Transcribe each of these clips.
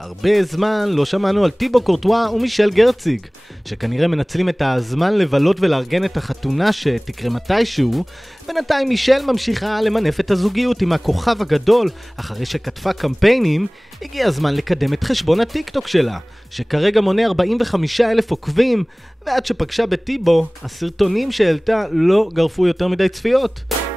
הרבה זמן לא שמענו על טיבו קורטואה ומישל גרציג, שכנראה מנצלים את הזמן לבלות ולארגן את החתונה שתקרה מתישהו, בינתיים מישל ממשיכה למנף את הזוגיות עם הכוכב הגדול, אחרי שכתבה קמפיינים, הגיע הזמן לקדם את חשבון הטיקטוק שלה, שכרגע מונה 45 אלף עוקבים, ועד שפגשה בטיבו, הסרטונים שהעלתה לא גרפו יותר מדי צפיות.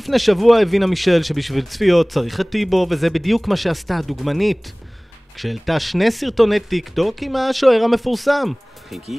לפני שבוע הבינה מישל שבשביל צפיות צריך את טיבו, וזה בדיוק מה שעשתה הדוגמנית. כשהעלתה שני סרטוני טיק טוק עם השוער המפורסם.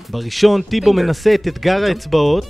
בראשון טיבו. מנסה את אתגר האצבעות,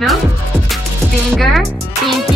No? Finger, pinky,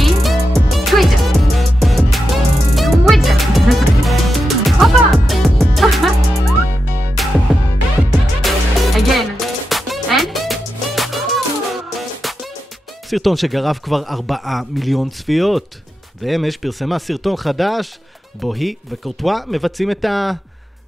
סרטון שגרף כבר 4 מיליון צפיות. ואמש פרסמה סרטון חדש, בו היא וקורטואה מבצעים את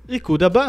הריקוד הבא.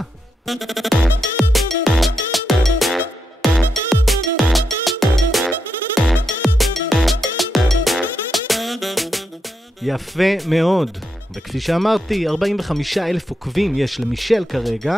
יפה מאוד. וכפי שאמרתי, 45 אלף עוקבים יש למישל כרגע,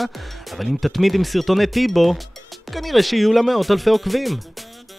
אבל אם תתמיד עם סרטוני טיבו, כנראה שיהיו לה מאות אלפי עוקבים.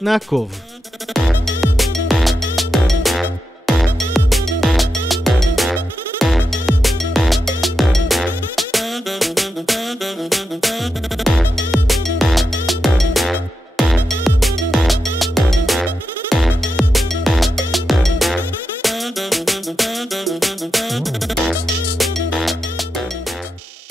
נעקוב.